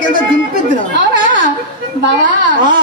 కింద దింపిద్దును అవునా బావా ఆ,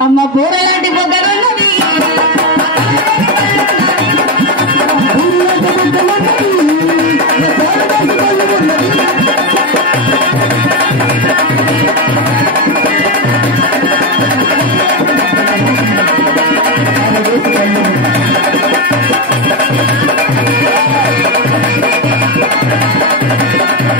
అమ్మ బోర లాంటి బొగ్గలున్నది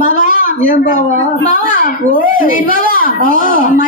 బావా ఏం బావా బావా ఓయ్. నేను బావా ఆ, అమ్మ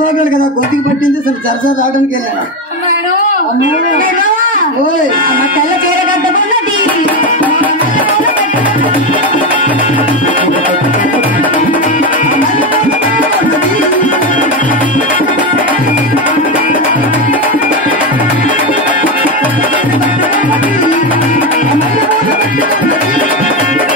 చచ్చిపోయాడు కదా గొంతుకి పట్టింది అసలు సరసా రావడానికి వెళ్ళాను.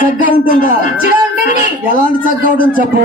చక్కగా ఉంటుందా? ఎలాంటి చక్కగా ఉంటుంది చెప్పు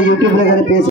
यूट्यूब